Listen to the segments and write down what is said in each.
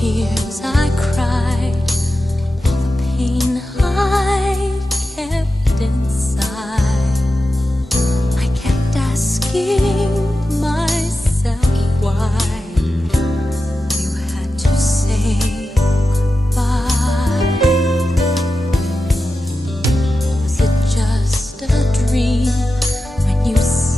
tears I cried, all the pain I kept inside.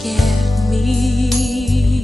scared me.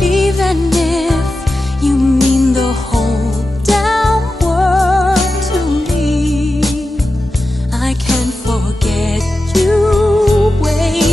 Even if you mean the whole damn world to me, I can't forget you. Wait.